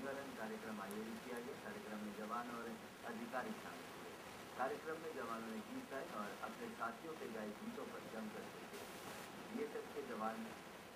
रंगारंग कार्यक्रम आयोजित किया गया। कार्यक्रम में जवान और अधिकारी शामिल हुए। कार्यक्रम में जवानों ने गीत गाए और अपने साथियों के गाय गीतों पर जमकर ये सबके जवान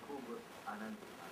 खूब आनंद उठाए।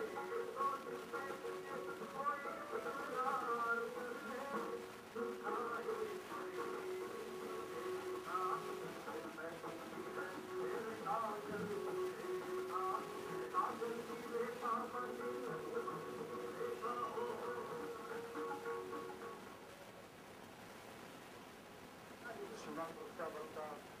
Surround the